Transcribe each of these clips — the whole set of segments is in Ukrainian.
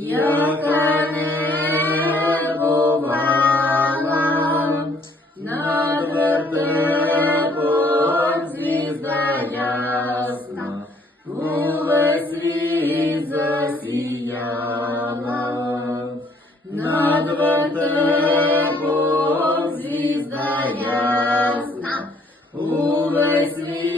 яка не бувала над вертепом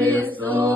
Христос?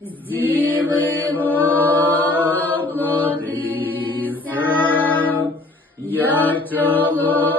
з діви водився, як чоловік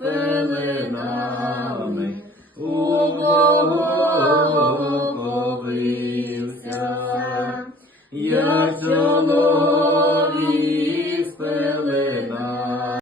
пеленами у Бога повився, як